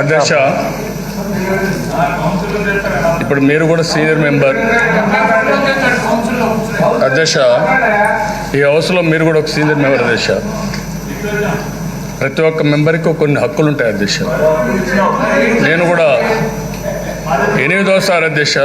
అధ్యక్ష ఇప్పుడు మీరు కూడా సీనియర్ మెంబర్. అధ్యక్ష ఈ హౌస్లో మీరు కూడా ఒక సీనియర్ మెంబర్ అధ్యక్ష. ప్రతి ఒక్క మెంబర్కి కొన్ని హక్కులు ఉంటాయి అధ్యక్ష. నేను కూడా ఎనిమిదోసారి అధ్యక్ష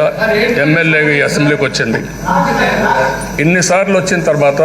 ఎమ్మెల్యేగా ఈ అసెంబ్లీకి వచ్చింది. ఇన్నిసార్లు వచ్చిన తర్వాత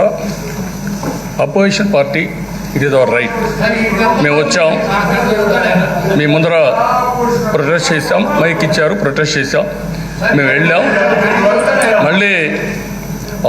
opposition party it is our right. మేము వచ్చాం. మీ ముందర ప్రొటెస్ట్ చేసాం మైక్ ఇచ్చారు ప్రొటెస్ట్ చేసాం మేము వెళ్ళాం. మళ్ళీ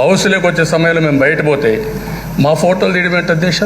హౌస్లోకి వచ్చే సమయంలో మేము బయట పోతే మా ఫోటోలు తీయడం ఏంటి అధ్యక్ష?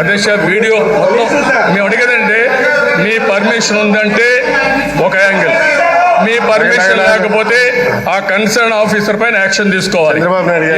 అధ్యక్ష వీడియో మొత్తం మేము అడిగేదంటే మీ పర్మిషన్ ఉందంటే ఒక యాంగిల్. మీ పర్మిషన్ లేకపోతే ఆ కన్సర్న్ ఆఫీసర్ పైన యాక్షన్ తీసుకోవాలి.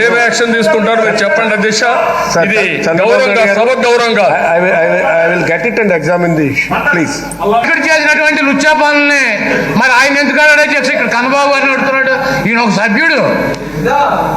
ఏం యాక్షన్ తీసుకుంటారు? మీరు చెప్పండి అధ్యక్ష. ఇది గౌరవంగా సభకు గౌరవంగా will get it and examine the issue, please. ఇక్కడ చేసినటువంటి లుచ్చా పనుల్ని మరి ఆయన ఎందుకు అడగడే చేసి ఇక్కడ కన్నబాబు గారిని అడుగుతున్నాడు. ఈయన ఒక సభ్యుడు.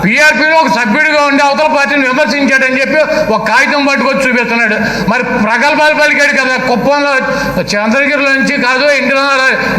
పిఆర్పీలో ఒక సభ్యుడిగా ఉండి అవతల పార్టీని విమర్శించాడని చెప్పి ఒక కాగితం పట్టుకొచ్చి చూపిస్తున్నాడు. మరి ప్రగల్భాలు పలికాడు కదా కుప్పంలో చంద్రగిరిలో నుంచి కాదు ఇందిరా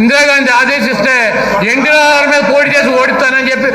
ఇందిరాగాంధీ ఆదేశిస్తే ఎన్టీఆర్ మీద పోటీ చేసి ఓడిస్తానని చెప్పి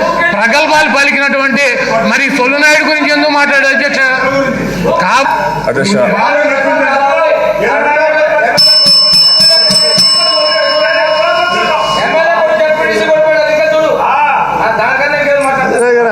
ప్రగల్భాలు పలికినటువంటి మరి సొల్లునాయుడు గురించి ఎందుకు మాట్లాడారు అధ్యక్ష?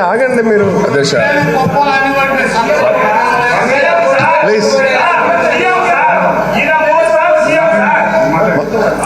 ఆగండి మీరు అధ్యక్ష. ప్లీజ్.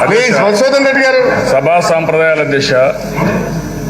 ప్లీజ్ మధుసూదన్ రెడ్డి గారు. సభా సాంప్రదాయాల దిశ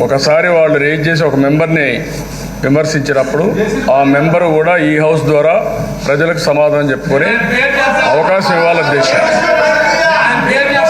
ఒకసారి వాళ్ళు రేజ్ చేసి ఒక మెంబర్ని విమర్శించినప్పుడు ఆ మెంబర్ కూడా ఈ హౌస్ ద్వారా ప్రజలకు సమాధానం చెప్పుకొని అవకాశం ఇవ్వాలి అధ్యక్ష.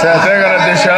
అంతేగాని అధ్యక్ష.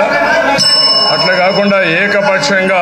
అట్లా కాకుండా ఏకపక్షంగా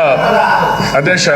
అధ్యక్ష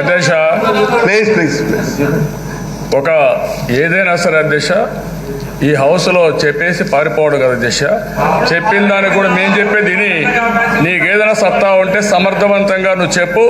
అధ్యక్ష ప్లీజ్ ప్లీజ్ ప్లీజ్ ఒక ఏదైనా సరే అధ్యక్ష ఈ హౌస్లో చెప్పేసి పారిపోవడం కదా అధ్యక్ష. చెప్పిన దానికి కూడా మేము చెప్పేది నీకేదైనా సత్తా ఉంటే సమర్థవంతంగా నువ్వు చెప్పు.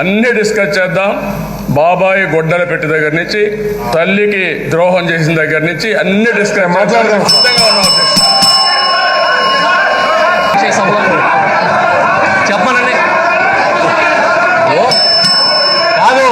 అన్ని డిస్కస్ చేద్దాం. బాబాయి గొడ్డల పెట్టి దగ్గర నుంచి తల్లికి ద్రోహం చేసిన దగ్గర నుంచి అన్ని డిస్కస్ మాట్లాడదాం. అధ్యక్ష చెప్పనండి కాదు.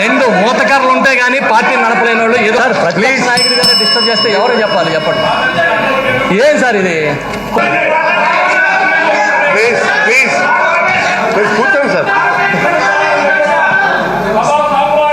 రెండు మూతకర్రలు ఉంటాయి కానీ పార్టీ నడపలేని వాళ్ళు ఏదో సార్ ప్రతిపక్ష నాయకుడి గారు డిస్టర్బ్ చేస్తే ఎవరు చెప్పాలి చెప్పండి. ఏం సార్ ఇది? ప్లీజ్ ప్లీజ్ కూర్చోండి సార్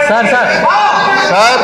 సార్ సార్ సార్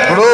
ఇప్పుడు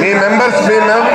మీ మెంబర్స్ మీ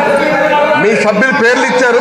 మీ సభ్యుల పేర్లు ఇచ్చారు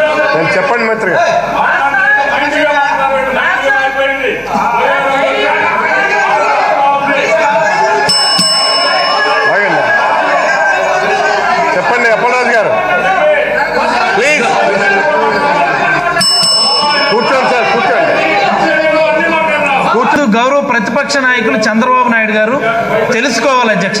తెలుసుకోవాలి అధ్యక్ష.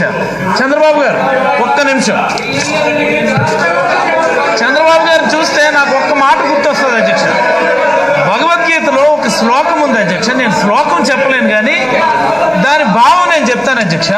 చంద్రబాబు గారు ఒక్క నిమిషం. చంద్రబాబు గారు చూస్తే నాకు ఒక్క మాట గుర్తొస్తుంది అధ్యక్ష. భగవద్గీతలో ఒక శ్లోకం ఉంది అధ్యక్ష. నేను శ్లోకం చెప్పలేను కానీ దాని భావం నేను చెప్తాను అధ్యక్ష.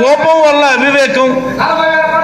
కోపం వల్ల అవివేకం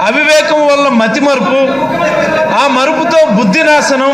అవివేకం వల్ల మతిమరుపు ఆ మరుపుతో బుద్ధి నాశనం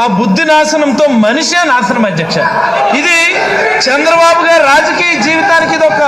ఆ బుద్ధి నాశనంతో మనిషే నాశనం అధ్యక్ష. ఇది చంద్రబాబు గారి రాజకీయ జీవితానికి ఇది ఒక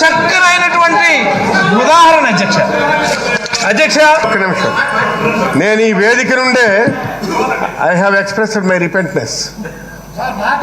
చక్కనైనటువంటి ఉదాహరణ అధ్యక్ష. అధ్యక్ష. ఒక్క నిమిషం. నేను ఈ వేదిక నుండే I have expressed my repentance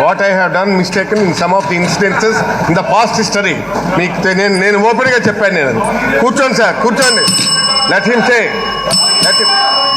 what I have done mistake in some of the incidences in the past history మీకు నేను నేను ఓపెన్గా చెప్పాను నేను. కూర్చోండి సార్ కూర్చోండి. లెట్ హిమ్ సే లెట్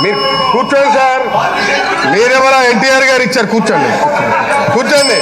మీరు కూర్చోండి సార్. మీరెవరా ఎన్టీఆర్ గారు ఇచ్చారు కూర్చోండి. కూర్చోండి.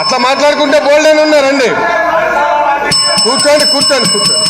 అట్లా మాట్లాడుకుంటే బోల్డేని ఉన్నారండి కూర్చోండి కూర్చోండి కూర్చోండి.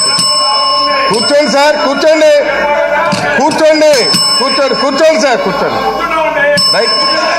కూర్చోండి సార్ కూర్చోండి. కూర్చోండి కూర్చోండి కూర్చోండి సార్ కూర్చోండి. రైట్.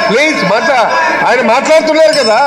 ప్లీజ్ మాట్లా ఆయన మాట్లాడుతున్నారు కదా.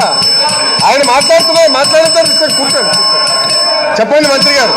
ఆయన మాట్లాడుతున్నారు మాట్లాడతారు సార్ కూర్చోండి కూర్చోండి. చెప్పండి మంత్రి గారు.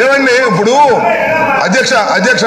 ఏమండి ఇప్పుడు అధ్యక్ష అధ్యక్ష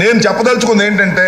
నేను చెప్పదలుచుకుంది ఏంటంటే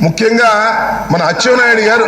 ముఖ్యంగా మన అచ్చెన్నాయుడు గారు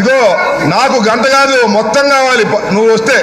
ఇదో నాకు గంట కాదు మొత్తం కావాలి నువ్వు వస్తే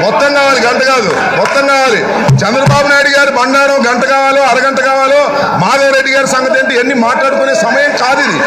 మొత్తం కావాలి గంట కాదు మొత్తం కావాలి. చంద్రబాబు నాయుడు గారు బండారం గంట కావాలో అరగంట కావాలో మాధవరెడ్డి గారి సంగతి ఏంటి? ఎన్ని మాట్లాడుకునే సమయం కాదు ఇది.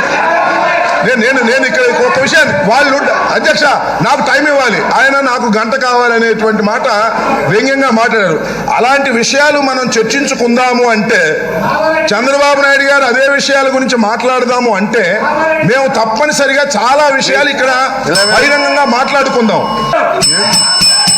నేను నేను నేను ఇక్కడ కొత్త విషయాన్ని వాళ్ళు అధ్యక్ష నాకు టైం ఇవ్వాలి. ఆయన నాకు గంట కావాలనేటువంటి మాట వ్యంగ్యంగా మాట్లాడారు. అలాంటి విషయాలు మనం చర్చించుకుందాము అంటే చంద్రబాబు నాయుడు గారు అదే విషయాల గురించి మాట్లాడదాము అంటే మేము తప్పనిసరిగా చాలా విషయాలు ఇక్కడ బహిరంగంగా మాట్లాడుకుందాం.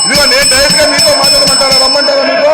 ఇదిగో నేను డైరెక్ట్గా మీతో మాట్లాడమంటారా? రమ్మంటారా మీతో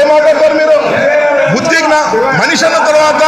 ఏం మాట్లాడతారు మీరు? బుద్ధికి మనిషి అన్న తర్వాత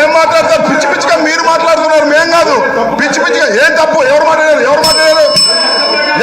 ఏం మాట్లాడతారు? పిచ్చి పిచ్చిగా మీరు మాట్లాడుతున్నారు మేం కాదు. పిచ్చి పిచ్చిగా ఏం తప్పు ఎవరు మాట్లాడారు ఎవరు మాట్లాడారు?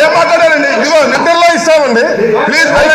ఏం మాట్లాడారండి? ఇదిగో నిద్రలో ఇస్తామండి. ప్లీజ్ అని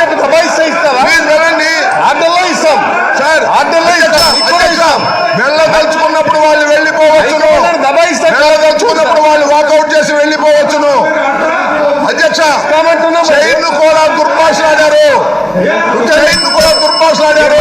చెప్పి దబాయిస్తే ఇస్తారా? ప్లీజ్ వెళ్ళండి. ఆర్డర్లో ఇస్తాం. సార్ ఆర్డర్లో ఇస్తాం. ఇక్కడ ఇస్తాం. వెళ్ళదలుచుకున్నప్పుడు వాళ్ళు వెళ్ళిపోవచ్చును. వెళ్ళదలుచుకున్నప్పుడు వాళ్ళు వాకౌట్ చేసి వెళ్ళిపోవచ్చును. అధ్యక్ష చైన్ కూడా దుర్భాషలాడారు. చైన్ కూడా దుర్భాషలాడారు.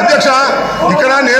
అధ్యక్ష ఇక్కడ నేను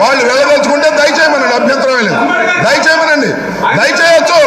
వాళ్ళు వెళ్ళదలుచుకుంటే దయచేయమనండి అభ్యంతరం లేదు. దయచేయమనండి. దయచేయచ్చు.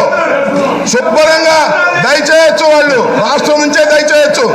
శుభ్రంగా దయచేయచ్చు వాళ్ళు. రాష్ట్రం నుంచే దయచేయచ్చు.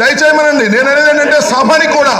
దయచేయమనండి. నేను అనేది ఏంటంటే సభని కూడా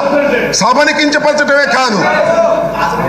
సభని కించపరచడమే కాదు.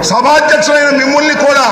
సభాధ్యక్షులైన మిమ్మల్ని కూడా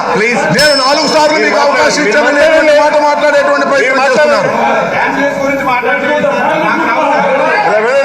నేను నాలుగు సార్లు మీకు అవకాశం ఇచ్చాననేటువంటి మాట మాట్లాడేటువంటి ప్రయత్నం చేస్తున్నారు.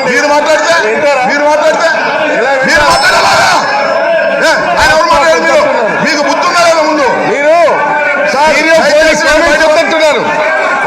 మీరు మాట్లాడితే మీరు మాట్లాడాలా ఏ, ఆయన ఎవరు మాట్లాడారు మీరు మీకు బుద్ధి ఉందా లేదా ముందు మీరు చెప్తున్నారు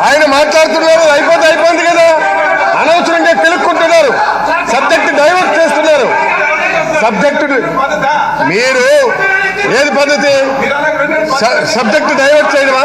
ఆయన మాట్లాడుతున్నారు అయిపోతే అయిపోయింది కదా. అనవసరంగా తెలుక్కుంటున్నారు సబ్జెక్ట్ డైవర్ట్ చేస్తున్నారు. సబ్జెక్టు మీరు ఏది పద్ధతి? సబ్జెక్ట్ డైవర్ట్ చేయడమా?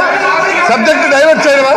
సబ్జెక్ట్ డైవర్ట్ చేయడమా?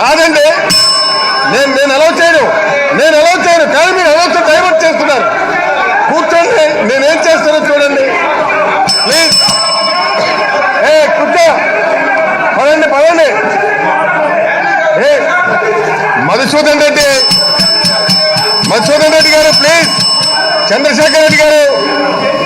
కాదండి. నేను నేను అలౌ చేయను. నేను అలౌ చేయను. కానీ మీరు అలౌ డైవర్ట్ చేస్తున్నారు. కూర్చోండి. నేనేం చేస్తానో చంద్రశేఖర్ రెడ్డి గారు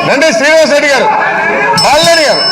నండి శ్రీనివాస్ రెడ్డి గారు బాలరెడ్డి గారు.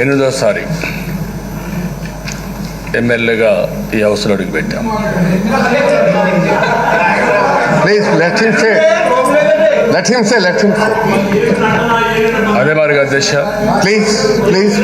ఎనిమిదోసారి ఎమ్మెల్యేగా ఈ హౌస్లో అడుగు పెట్టాం. Please let him say let him say let him say అదే మరి అధ్యక్ష. ప్లీజ్ ప్లీజ్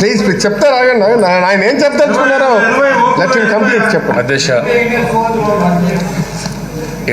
ప్లీజ్ చెప్తారు ఆగండి ఆయన ఏం చెప్తారు లెట్ కంప్లీట్ చెప్పండి. అధ్యక్ష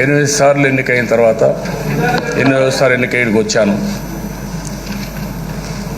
ఎనిమిది సార్లు ఎన్నికైన తర్వాత ఎనిమిదోసారి ఎన్నికైనకి వచ్చాను.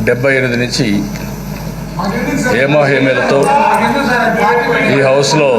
డెబ్బై ఎనిమిది నుంచి హేమా హేమేలతో ఈ హౌస్లో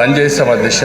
పనిచేసాం అధ్యక్ష.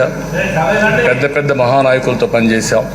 పెద్ద పెద్ద మహానాయకులతో పనిచేశాం.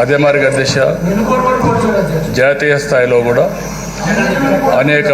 అదే మరి అధ్యక్ష జాతీయ స్థాయిలో కూడా అనేక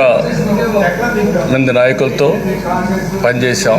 మంది నాయకులతో పనిచేశాం.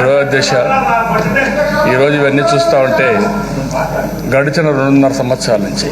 ఇరవై దశ. ఈరోజు ఇవన్నీ చూస్తూ ఉంటే గడిచిన రెండున్నర సంవత్సరాల నుంచి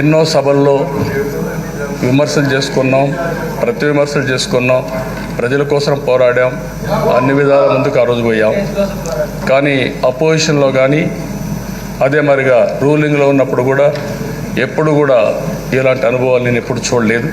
ఎన్నో సభల్లో విమర్శలు చేసుకున్నాం ప్రతి విమర్శలు చేసుకున్నాం ప్రజల కోసం పోరాడాం అన్ని విధాల ముందుకు ఆ రోజు పోయాం. కానీ అపోజిషన్లో కానీ అదే మరిగా రూలింగ్లో ఉన్నప్పుడు కూడా ఎప్పుడు కూడా ఇలాంటి అనుభవాలు నేను ఎప్పుడు చూడలేదు.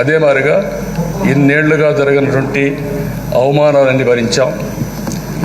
అదే మాదిరిగా ఇన్నేళ్ళుగా జరిగినటువంటి అవమానాలన్నీ భరించాం.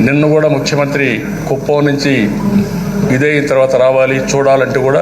నిన్న కూడా ముఖ్యమంత్రి కుప్పం నుంచి ఇదైన తర్వాత రావాలి చూడాలంటే కూడా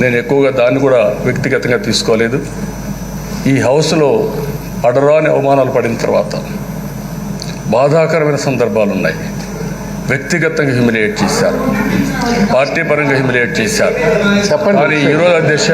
నేను ఎక్కువగా దాన్ని కూడా వ్యక్తిగతంగా తీసుకోలేదు. ఈ హౌస్లో పడరాని అవమానాలు పడిన తర్వాత బాధాకరమైన సందర్భాలు ఉన్నాయి వ్యక్తిగతంగా హ్యూమిలియేట్ చేశారు పార్టీ పరంగా హ్యూమిలియేట్ చేశారు చెప్పండి. కానీ ఈరోజు అధ్యక్ష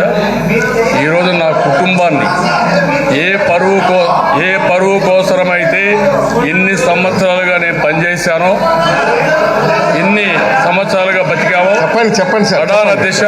ఈరోజు నా కుటుంబాన్ని ఏ పరువు కో ఏ పరువు కోసరమైతే ఇన్ని సంవత్సరాలుగా నేను పనిచేశానో ఇన్ని సంవత్సరాలుగా బతికామో చెప్పండి చెప్పండి సార్ ప్రధాన అధ్యక్ష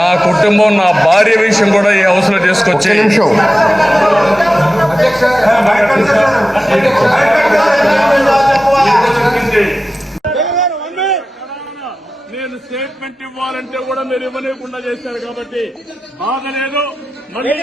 నా కుటుంబం నా భార్య విషయం కూడా ఈ హౌస్లో ఒక్క తీసుకొచ్చి నిమిషం నేను స్టేట్మెంట్ ఇవ్వాలంటే కూడా మీరు ఇవ్వలేకుండా చేశారు కాబట్టి బాగలేదు మళ్ళీ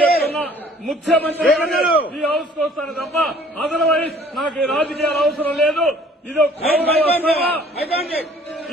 ముఖ్యమంత్రి ఈ హౌస్కు వస్తాను తప్ప అదర్వైజ్ నాకు ఈ రాజకీయాలు అవసరం లేదు. ఇది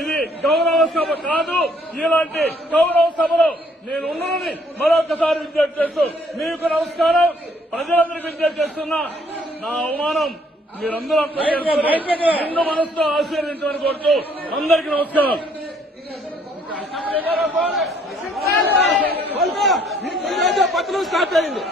ఇది గౌరవ సభ కాదు. ఇలాంటి గౌరవ సభలో నేను ఉన్నానని మరొకసారి విజ్ఞప్తి చేస్తూ మీకు నమస్కారం. ప్రజలందరికీ విజ్ఞప్తి చేస్తున్నా నా అవమానం మీరందరూ అర్థం చేసుకుని నిండు మనసుతో ఆశీర్వదించమని కోరుతూ అందరికీ నమస్కారం. ఈరోజే పతనం స్టార్ట్ అయింది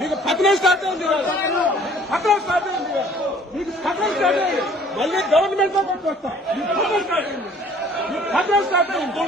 మీకు పతనం స్టార్ట్ అయింది. పతనం స్టార్ట్ అయింది. మీకు పతనం స్టార్ట్ అయింది మళ్ళీ గవర్నమెంట్లో పట్టుకొస్తాం మీకు పతనం స్టార్ట్ అయింది. మీకు పతనం స్టార్ట్ అయింది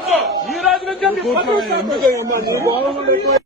ఈ రోజు నుంచి మీకు పతనం స్టార్ట్ అయింది